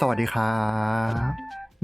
สวัสดีครับ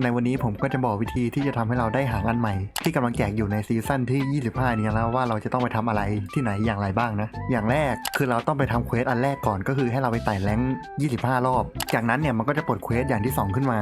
ในวันนี้ผมก็จะบอกวิธีที่จะทำให้เราได้หางานใหม่ ที่กำลังแจกอยู่ในซีซั่นที่ 25 นี้แล้วว่าเราจะต้องไปทำอะไรที่ไหนอย่างไรบ้างนะ อย่างแรกคือเราต้องไปทำเควสอันแรกก่อนก็คือให้เราไปไต่แรง25 รอบ จากนั้นเนี่ยมันก็จะปลดเควสอย่างที่ 2 ขึ้นมา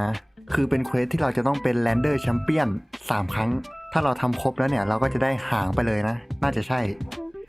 คือเป็นเควสที่เราจะต้องเป็นแลนเดอร์แชมเปี้ยน3 ครั้ง ถ้าเราทำครบแล้วเนี่ยเราก็จะได้หางไปเลยนะ น่าจะใช่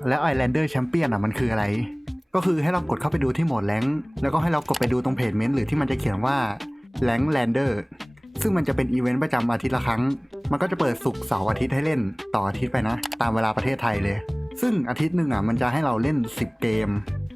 แล้วไอแลนเดอร์แชมเปี้ยนอะมันคืออะไรก็คือให้เรากดเข้าไปดูที่โหมดแรงแล้วก็ให้เรากดไปดูตรงเพจเมนต์หรือที่มันจะเขียนว่า แรงแลนเดอร์ซึ่งมันจะเป็นอีเวนต์ประจำอาทิตย์ละครั้ง มันก็จะเปิดศุกเสาร์อาทิตย์ให้เล่นต่ออาทิตย์ไปนะ ตามเวลาประเทศไทยเลย ซึ่งอาทิตย์หนึ่งอะมันจะให้เราเล่น 10 เกม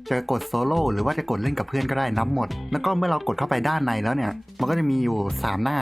จะกดโซโล่หรือว่าจะกดเล่นกับเพื่อนก็ได้นับหมด แล้วก็เมื่อเรากดเข้าไปด้านในแล้วเนี่ย มันก็จะมีอยู่ 3 หน้า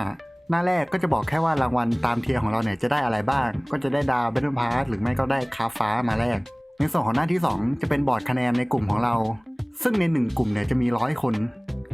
หน้าแรกก็จะบอกแค่ว่ารางวัลตามเทียร์ของเราเนี่ยจะได้อะไรบ้าง ก็จะได้ดาวเบนพาร์หรือไม่ก็ได้คาฟ้ามาแรก ในส่วนของหน้าที่ 2 จะเป็นบอร์ดคะแนนในกลุ่มของเรา ซึ่งในหนึ่งกลุ่มเนี่ยจะมีร้อยคน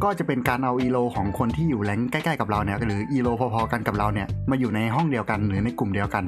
ก็จะเป็นการเอาอีโลของคนที่อยู่แรงใกล้ๆกับเราเนี่ยหรืออีโลพอๆกันกับเราเนี่ยมาอยู่ในห้องเดียวกันหรือในกลุ่มเดียวกัน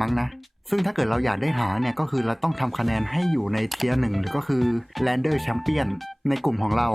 มั้งนะ ซึ่งถ้าเกิดเราอยากได้หาเนี่ยก็คือเราต้องทำคะแนนให้อยู่ในเทียร์หนึ่งหรือก็คือ Lander Champion ในกลุ่มของเรา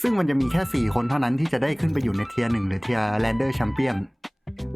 ซึ่งมันจะมีแค่ 4 คนเท่านั้นที่จะได้ขึ้นไปอยู่ในเทียร์หนึ่งหรือเทียร์ Lander Champion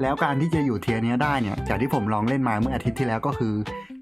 แล้วการที่จะอยู่เทียร์นี้ได้เนี่ยจากที่ผมลองเล่นมาเมื่ออาทิตย์ที่แล้วก็คือ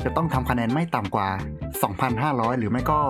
จะต้องทำคะแนนไม่ต่ำกว่า 2,500 หรือไม่ก็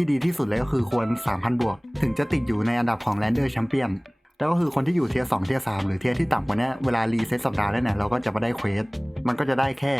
ที่ดีที่สุดเลยก็คือควร 3,000 บวก ถึงจะติดอยู่ในอันดับของ Lander Champion แล้วก็คือคนที่อยู่เทียร์2เทียร์3หรือเทียร์ที่ต่ำกว่านี้เวลารีเซ็ตสัปดาห์แล้วเนี่ยเราก็จะมาได้เควส มันก็จะได้แค่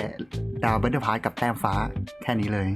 ดาวเบนเดอร์พาร์กับแต้มฟ้าแค่นี้เลย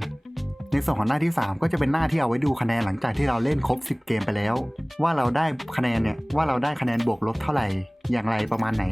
ในส่วนของหน้าที่ 3 ก็จะเป็นหน้าที่เอาไว้ดูคะแนนหลังจากที่เราเล่นครบ 10 เกมไปแล้ว ว่าเราได้คะแนนเนี่ยว่าเราได้คะแนนบวกลบเท่าไหร่อย่างไรประมาณไหน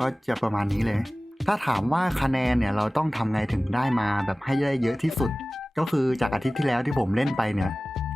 ก็จะประมาณนี้เลย ถ้าถามว่าคะแนนเนี่ยเราต้องทำไงถึงได้มาแบบให้ได้เยอะที่สุด ก็คือจากอาทิตย์ที่แล้วที่ผมเล่นไปเนี่ย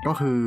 ก็คือ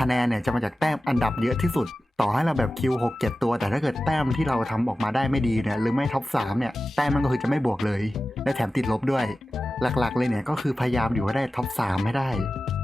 คะแนนเนี่ยจะมาจากแต้มอันดับเยอะที่สุด ต่อให้เราแบบคิว6 7ตัว แต่ถ้าเกิดแต้มที่เราทำออกมาได้ไม่ดีเนี่ยหรือไม่ท็อป3เนี่ยแต้มมันก็คือจะไม่บวกเลย และแถมติดลบด้วย หลักๆ เลยเนี่ยก็คือพยายามอยู่ให้ได้ท็อป3ให้ได้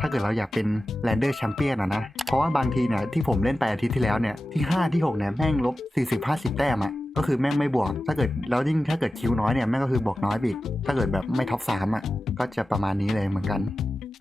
ถ้าเกิดเราอยากเป็นแลนเดอร์แชมเปี้ยนอะนะเพราะว่าบางทีเนี่ยที่ผมเล่นไปอาทิตย์ที่แล้วเนี่ยที่5ที่6เนี่ยแม่งลบ40 50 แต้มอะ ก็คือแม่งไม่บวก ถ้าเกิดแล้วยิ่งถ้าเกิดคิวน้อยเนี่ยแม่งก็คือบวกน้อยไปอีก ถ้าเกิดแบบไม่ท็อป3อะก็จะประมาณนี้เลยเหมือนกัน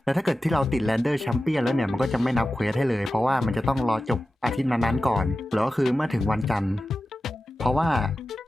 แล้วถ้าเกิดที่เราติดแลนเดอร์แชมเปี้ยนแล้วเนี่ยมันก็จะไม่นับเควสให้เลย เพราะว่ามันจะต้องรอจบอาทิตย์นั้นๆก่อนหรือก็คือเมื่อถึงวันจันทร์ เพราะว่า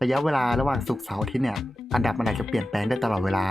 ระยะเวลาระหว่างศุกร์เสาร์อาทิตย์เนี่ยอันดับมันอาจจะเปลี่ยนแปลงได้ตลอดเวลา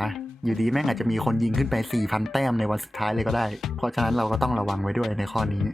อยู่ดีแม่งอาจจะมีคนยิงขึ้นไป 4,000 แต้มในวันสุดท้ายเลยก็ได้ เพราะฉะนั้นเราก็ต้องระวังไว้ด้วยในข้อนี้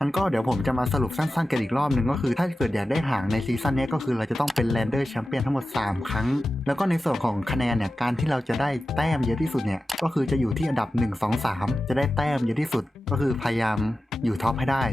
มันก็เดี๋ยวผมจะมาสรุปสั้นๆกันอีกรอบหนึ่งก็คือถ้าเกิดอยากได้หางในซีซั่นนี้ก็คือเราจะต้องเป็นแลนเดอร์แชมเปี้ยนทั้งหมด 3 ครั้ง แล้วก็ในส่วนของคะแนนเนี่ยการที่เราจะได้แต้มเยอะที่สุดเนี่ยก็คือจะอยู่ที่อันดับ 1 2 3 จะได้แต้มเยอะที่สุด ก็คือพยายามอยู่ท็อปให้ได้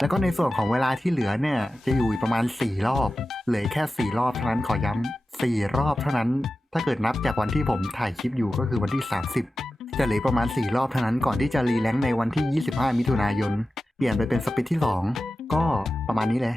แล้วก็ในส่วนของเวลาที่เหลือเนี่ยจะอยู่ประมาณ 4 รอบ เหลือแค่ 4 รอบเท่านั้นขอย้ำ4 รอบเท่านั้น ถ้าเกิดนับจากวันที่ผมถ่ายคลิปอยู่ก็คือวันที่ 30 จะเหลือประมาณ 4 รอบเท่านั้นก่อนที่จะรีแลงค์ในวันที่ 25 มิถุนายน เปลี่ยนไปเป็นสปิดที่ 2 ก็ประมาณนี้เลย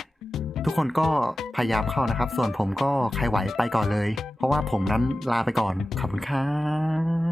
ทุกคนก็พยายามเข้านะครับ ส่วนผมก็ใครไหวไปก่อนเลย เพราะว่าผมนั้นลาไปก่อน ขอบคุณครับ